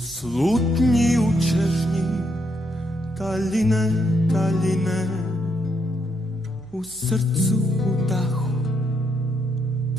Slutni učežni Taline, taline U srcu, u dahu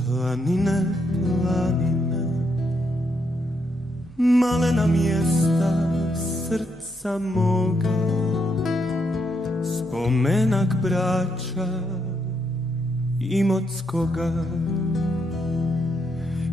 Planine, planine. Malena mjesta Srca moga Spomenak brača Imotskoga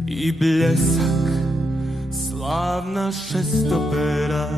I bljesak Slavna šestopera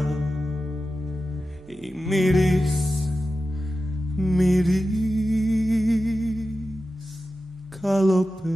i miris, miris kalopera.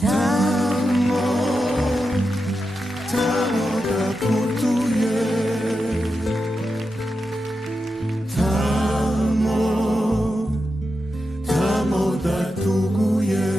Tamo, tamo da putuje, tamo, tamo da tuguje.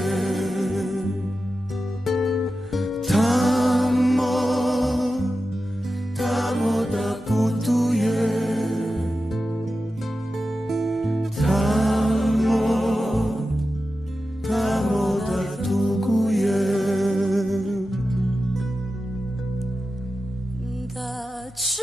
的住